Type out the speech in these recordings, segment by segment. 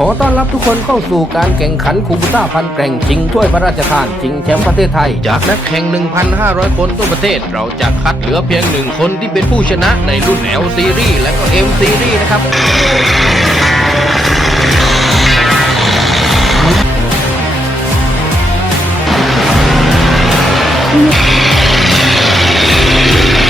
ขอต้อนรับทุกคนเข้าสู่การแข่งขันคูบูต้าพันแกร่งชิงถ้วยพระราชทานชิงแชมป์ประเทศไทย จากนักแข่ง 1,500 คนทั่วประเทศ เราจะคัดเหลือเพียงหนึ่งคนที่เป็นผู้ชนะในรุ่น L Series และก็ M Series นะครับ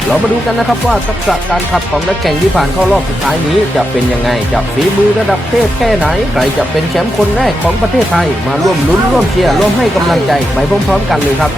เรามาดูกันนะครับว่าทักษะการขับของนักแข่งที่ผ่านเข้ารอบสุดท้ายนี้ จะเป็นยังไงจะฝีมือระดับเทพแค่ไหน ใครจะเป็นแชมป์คนแรกของประเทศไทย มาร่วมลุ้นร่วมเชียร์ร่วมให้กำลังใจไปพร้อมๆ กันเลยครับ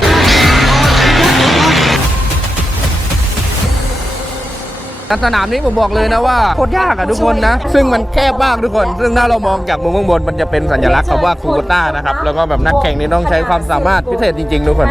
สนามนี้ผมบอกเลยนะว่าโคตรยากอะทุกคนนะ ซึ่งมันแคบมากทุกคน ซึ่งถ้าเรามองจากมุมข้างบนมันจะเป็นสัญลักษณ์คำว่าคูโบต้านะครับ แล้วก็แบบนักแข่งนี่ต้องใช้ความสามารถพิเศษจริงๆทุกคน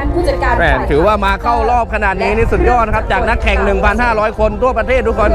แหมถือว่ามาเข้ารอบขนาดนี้นี่สุดยอดนะครับ จากนักแข่ง 1,500 คนทั่วประเทศทุกคน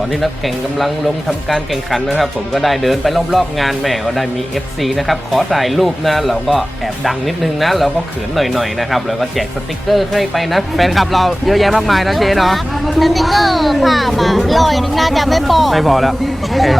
อนนี้นักแข่งกำลังลงทำการแข่งขันนะครับ ผมก็ได้เดินไปรอบๆงานแหม่ก็ได้มี FC นะครับขอถ่ายรูปนะเราก็แอบดังนิดนึงนะเราก็เขินหน่อยๆนะครับแล้วก็แจกสติกเกอร์ให้ไปนะแฟนคลับเราเยอะแยะมากมายนะเจ๊เนาะสติกเกอร์ผ่ามาลอยหนึงน่าจะไม่พอไม่พอแล้วเอ๊ะ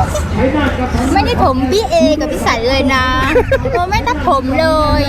ไม่ได้ผมพี่เอกับพี่สันเลยนะเราไม่ตัดผมเลย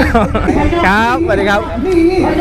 ครับสวัสดีครับ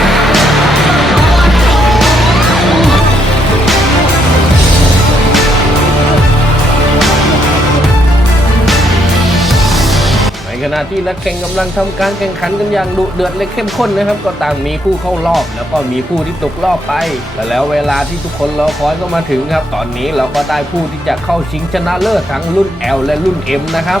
ณะที่นักแข่งกำลังทำการแข่งขันกันอย่างดุเดือดและเข้มข้นนะครับ ก็ต่างมีผู้เข้ารอบ แล้วก็มีผู้ที่ตกรอบไปและแล้วเวลาที่ทุกคนรอคอยก็มาถึงครับ ตอนนี้เราก็ได้ผู้ที่จะเข้าชิงชนะเลิศทั้งรุ่น L และรุ่น M นะครับ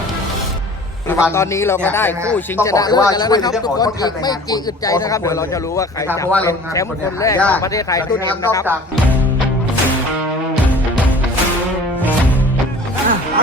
ตอนนี้เราก็ได้คู่ชิงชนะเลิศกันแล้วนะครับทุกคนอีกไม่กี่อึดใจนะครับเดี๋ยวเราจะรู้ว่าใครจะเป็นแชมป์คนแรกของประเทศไทยรุ่น M นะครับ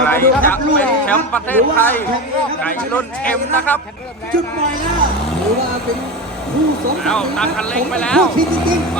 ใครจะเป็นแชมป์ประเทศไทยในรุ่น M นะครับ จุดหมายแล้วหรือว่าเป็นผู้สมเอาตัดคันเร่งไปแล้วผู้ชิงจริงๆไป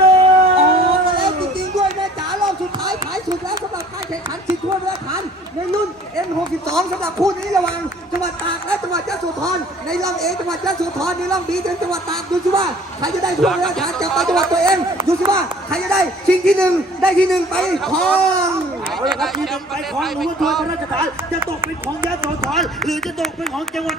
ออกมาแล้วจริงๆด้วยแม่จ๋ารอบสุดท้ายขายสุดแล้วสำหรับการแข่งขันชิงถ้วยพระราชทานในรุ่น N62 สำหรับคู่นี้ระหว่างจังหวัดตากและจังหวัดยะโสธรในร่องเอจังหวัดยะโสธรในร่องบีเป็นจังหวัดตากดูสิว่าใครจะได้ถ้วยพระราชทานจากไปจังหวัดตัวเองดูสิว่าใครจะได้ชิงที่หนึ่งได้ที่หนึ่งไปครอง เอาละครับที่นำไปของหลวงพ่อถ้วยพระราชทานจะตกเป็นของยะโสธรหรือจะตกเป็นของจังหวัด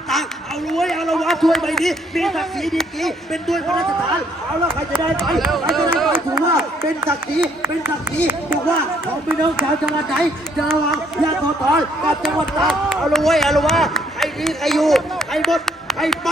ตากเอาละเว้ยเอาละวะถ้วยใบนี้มีศักดิ์ศรีดีกรีเป็นถ้วยพระราชทานเอาละใครจะได้ไปใครจะได้ไปถือว่าเป็นศักดิ์ศรีเป็นศักดิ์ศรีบอกว่าของพี่น้องชาวจังหวัดไหนจะระวังยะโสธรกับจังหวัดตากเอาละเว้ยเอาละวะใครดีใครอยู่ใครหมดใครไป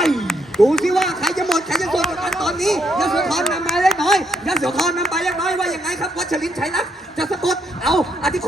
ดูสิว่าใครจะหมดใครจะส่วนกันตอนนี้ยะโสธรนำไปเล็กน้อยยะโสธรนำไปเล็กน้อยว่าอย่างไงครับวัชรินชัยรัก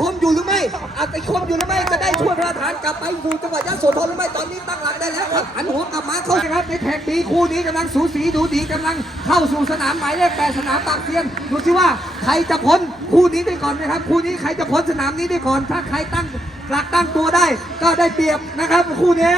คมอยู่หรือไม่อาติคมอยู่หรือไม่จะได้ช่วยพระฐาชทานกลับไปสู่จังหวัดยะโสธรหรือไม่ตอนนี้ตั้งหลักได้แล้วครับหันหัวกลับมาเข้านะครับในแท็กปีคู่นี้กำลังสูสีดูดีกำลังเข้าสู่สนามหมายเลขแปดสนามปากเทียนดูสิว่าใครจะพ้นคู่นี้ได้ก่อนนะครับคู่นี้ใครจะพ้นสนามนี้ได้ก่อนถ้าใครตั้ง หลักตั้งตัวได้ก็ได้เปรียบนะครับคู่นี้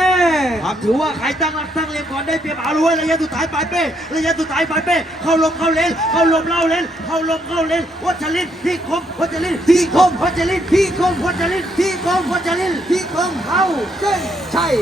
ครับถือว่าใครตั้งรักตั้งเรียงก่อนได้เปรียบเอาเลยระยะสุดท้ายปลายเป้ระยะสุดท้ายปลายเป้เข้าลมเข้าเลนเข้าลมเล่าเลนเข้าลมเข้าเลนวัชรินทร์ที่คมวัชรินทร์ที่คมวัชรินทร์ที่คมวัชรินทร์ที่คมวัชรินทร์ที่คงเข้าเส้นชัย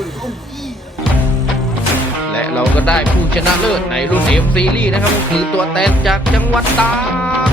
และเราก็ได้ผู้ชนะเลิศในรุ่น M Series นะครับก็คือตัวแทนจากจังหวัดตาก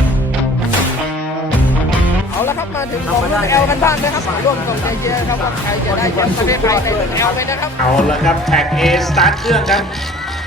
เอาละครับมาถึงของรุ่น L กันบ้างนะครับมาร่วมส่งใจเชียร์นะครับว่าใครจะได้แชมป์ประเทศไทยในรุ่น L ไปนะครับเอาละครับแท็ก A สตาร์ทเครื่องกัน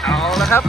เอาละครับ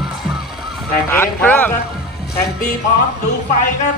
แท็ก A สตาร์ทพเคร้รื่ออมงครับแท็ก B พร้อมดูไฟครับ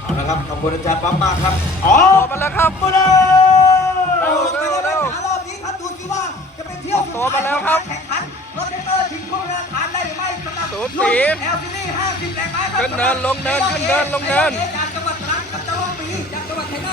เอาละนะครับขอบคุณอาจารย์ปั๊มมากครับอ๋อมาแล้วครับมาเลยเอาไปแล้วไปหารอบนี้ครับดูสิว่าจะเป็นเที่ยวสุดตัวมาแล้วครับแข่งขันรถเตอร์ชิงทุนฐานได้หรือไม่สำหรับสูรุ่สีน LCD 50แรงม้าครับขึ้นเนินลงเนินขึ้นเนินลงเนิน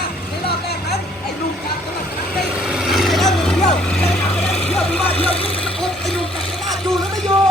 ากจังหวัดชัยนาทในรอบแรกนั้นไอ้ลุงจากจังหวัดตรังได้ไปแล้วหนึ่งเที่ยวได้ทำไปแล้วหนึ่งเที่ยวที่ว่าเที่ยวนี้จะกดไอ้ลุงจากชัยนาทอยู่หรือไม่อยู่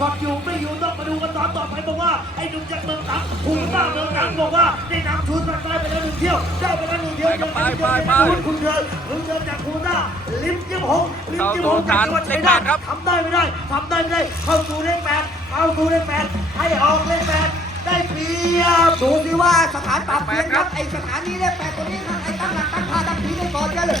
กดอยู่ไม่อยู่ต้องมาดูกันตอนต่อไปบอกว่าไอ้หนุ่มจากเมืองตังภูมิต้าเมืองตังบอกว่าได้นำชุดมาได้ไปแล้วหนึ่งเที่ยวได้ไปแล้วหนึ่งเที่ยวไปไปไปคุณเชิญคุณเชิญจากภูมิต้าลิมจิ้มหงลิมจิ้มหงเข้าจากจังหวัดสู่ชัยฐานาทนครับทำได้ไม่ได้ทำได้ไม่ได้เข้าสู่เลขแปดเข้าสู่เลขแปดให้ออกเลขแปด ได้เปรียบดูสิว่าสถานปราบเปลี่ยนครับไอ้สถานีเนี่ยแปดตัวนี้ครับไอ้ตั้งหลักตั้งท่าตั้งทีได้ก่อนกันเลย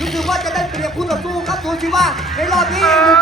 รู้สึกว่าจะได้เปรียบคู่ต่อสู้ครับดูสิว่าในรอบนี้ลุง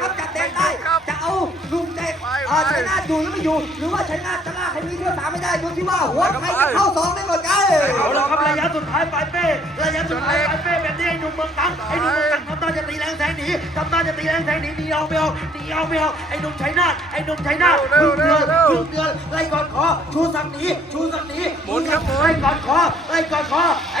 ครับจับแดงได้จะเอาลุงใจเอ่อชัยนาทอยู่หรือไม่อยู่หรือว่าชัยนาทจะลากให้มีเที่ยวสามไม่ได้ดูสิว่าหัวใครจะเข้าสองได้ก่อนกันเอาละครับระยะสุดท้ายปลายเป้ระยะสุดท้ายปลายเป้แบบนี้ไอ้หนุ่มเมืองตังไอ้หนุ่มเมืองตังทำได้จะตีแรงแทงห นีทำได้จะตีแรงแทงหนีหนีเอาไม่เอาหนีเอาไม่เอาไอ้หนุ่มชัยนาทไอ้หนุ่มชัยนาทเร็พึ่วงเร็เดืวอนเร็วพึ่งเดือนไล่ก่อนคอชูสักหนีชูสักหนีหมุนครับหมุนไล่ก่อนคอไล่ก่อนคอไอ้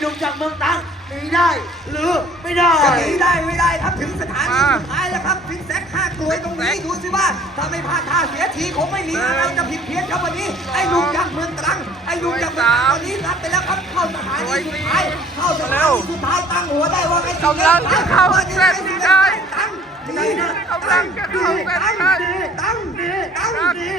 หนุ่มจากเมืองตัง หนีได้ หรือไม่ได้ จะหนีได้ไม่ได้ครับถึงสถานีสุดท้ายแล้วครับถึงแซกห้ากลวยตรงนี้ดูสิว่าถ้าไม่พลาดท่าเสียทีคงไม่มีอะไรจะผิดเพี้ยนครับวันนี้ไอ้ลุงจากเมืองตรังไอ้ลุงจากเมืองตรังวันนี้รับไปแล้วครับเข้าสถานีสุดท้ายเข้าสถานีสุดท้ายตั้งหัวได้ว่าไอ้กำลังจะเข้าเส้นได้ตั้งดีกำลังจะเข้าเส้นชัยตั้งดีตั้งดี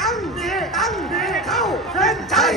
ตั้งดีตั้งดีเข้าเส้นชัย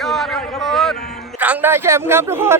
ยอดครับทุกคนตัง ได้แชมป์ครับทุกคน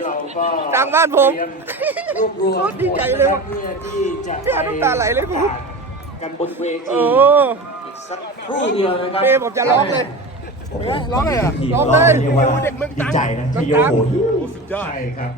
ตังบ้านผมรวบรวมโคตรดีใจเลยเพื่อที่จะเชื่อน้ำตาไหลเลยกูกันบนเวทีโอ้อีกสักครู่เดียวนะครับเป้ผมจะร้องเลยร้องเลยเหรอร้องเลยโอ้โหเด็กเมืองดีตังใจนะที่โยโหสุดยอดใช่ครับ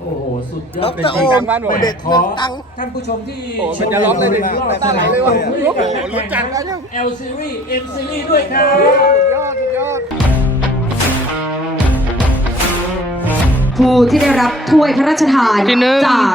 โอ้โหสุดยดออดกเตอร์โอมเด็กเมืองตังท่านผู้ชมที่โอ้มันจะร้องเลยดิชมน้ำตาไหลเลยว่ะโอ้โหโอ้โหรู้จักนะเนี่ย L series M series ด้วยครับสุดยอดสุดยอด ผู้ที่ได้รับถ้วยพระราชทานที่หนึ่งจาก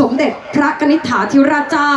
สมเด็จพระกนิษฐาธิราชเจ้า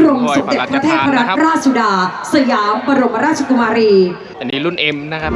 กรมสมเด็จพระเทพรัตนราชสุดา สยามบรมราชกุมารี อันนี้รุ่น M นะครับ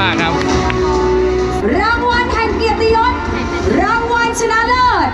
มากๆครับ รางวัลแห่งเกียรติยศ รางวัลชนะเลิศ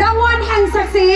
รางวัลแห่งศักดิ์ศรี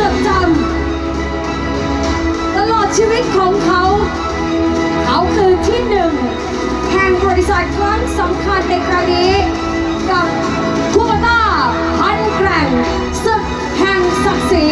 จดจำตลอดชีวิตของเขา เขาคือที่หนึ่งแห่งบริษัทครั้งสำคัญในครั้งนี้ กับคูปต้าพันแกร่งศึกแห่งศักดิ์ศรี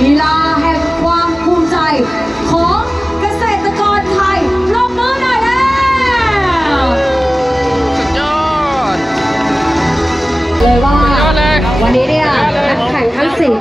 กีฬาแห่งความภูมิใจของเกษตรกรไทยลงมือหน่อยแล้วสุดยอดเลยว่าสุดยอดเลยวันนี้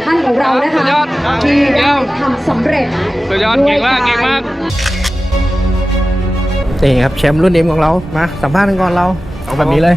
ทั้งสี่ท่านของเรานะคะสุดยอดที่เยี่ได้ยมทำสำเร็จสุดยอดด้วเก่งมากรเก่งมากนี่ครับแชมป์รุ่นเอ็มของเรามาสัมภาษณ์กันก่อนเราเอาแบบนี้เลย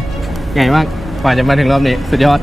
ใหญ่มากกว่าจะมาถึงรอบนี้สุดยอด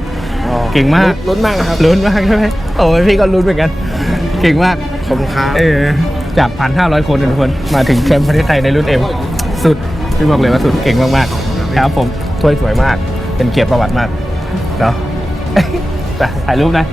เก่งมากลุ้นมากครับลุ้นมากใช่ไหมโอ้ยพี่ก็ลุ้นเหมือนกัน เก่งมากขอบคุณครับเออจากพันห้าร้อยคนนะทุกคนมาถึงแชมป์ประเทศไทยในรุ่นเอ็มสุดพี่บอกเลยว่าสุดเก่งมากๆครับผมถ้วยสวยมาก เป็นเกียรติประวัติมากเนาะไปถ่ายรูปนะ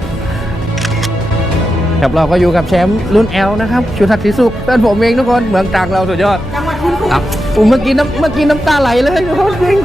ครับเราก็อยู่กับแชมป์รุ่น L นะครับชูทักษิสุขเพื่อนผมเองทุกคนเมืองตรังเราสุดยอดจังหวัดคุณครับอุ้มเมื่อกี้น้ำเมื่อกี้น้ำตาไหลเลยทุกคนจริง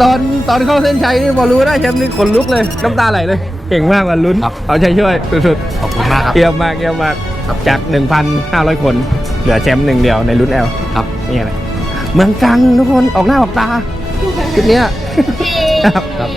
ตอนตอนเข้าเส้นชัยนี่พอรู้ได้แชมป์นี่ขนลุกเลยน้ำตาไหลเลยเก่งมากวันลุ้นเอาใจช่วยสุดๆขอบคุณมากครับเยี่ยมมากเยี่ยมมากจาก 1,500 คน เหลือแชมป์หนึ่งเดียวในรุ่นแอลครับนี่อะไรเมืองตรังทุกคนออกหน้าออกตาคลิปเนี้ยครับ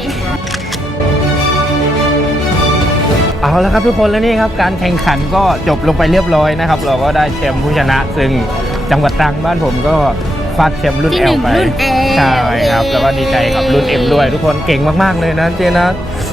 เอาละครับทุกคนแล้วนี่ครับการแข่งขันก็จบลงไปเรียบร้อยนะครับ เราก็ได้แชมป์ผู้ชนะ ซึ่งจังหวัดตรังบ้านผมก็ฟาดแชมป์รุ่นที่แอหลนึ่งไปรุ่น L ใช่ครับแล้วก็ดีใจกับรุ่น M ด้วย ทุกคนเก่งมากๆเลยนะเจนะ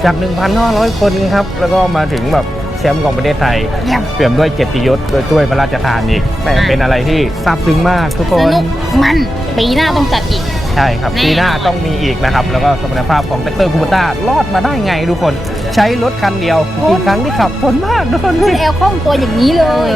จาก 1,500 คนครับแล้วก็มาถึงแบบแชมป์ของประเทศไทยเยี่ยม เปี่ยมด้วยเกียรติยศโดยถ้วยพระราชทานอีกแหม่เป็นอะไรที่ซาบซึ้งมากทุกคสน นุกมันปีหน้าต้องจัดอีก ใช่ครับแน่ปีหน้าต้องมีอีกนะครับ แล้วก็สมรรถภาพของแท็กเตอร์คูปต้ารอดมาได้ไงทุกคน ใช้รถคันเดียวกี่ครั้งที่ขับทนมากทุกคนรุ่นแอลคล่องตัวอย่างนี้เลย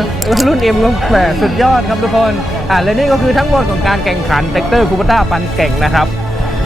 รุ่นเอ็มก็แหมสุดยอดครับทุกคนอ่าและนี่ก็คือทั้งหมดของการแข่งขันแท็กเตอร์คูปต้าปันเก่งนะครับ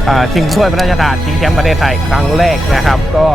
อ่าชิงถ้วยพระราชทานชิงแชมป์ประเทศไทยครั้งแรกนะครับ ก็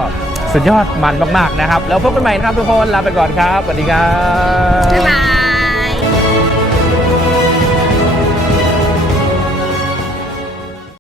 สุดยอดมันมากๆนะครับ แล้วพบกันใหม่นะครับทุกคนลาไปก่อนครับสวัสดีครับบ๊ายบาย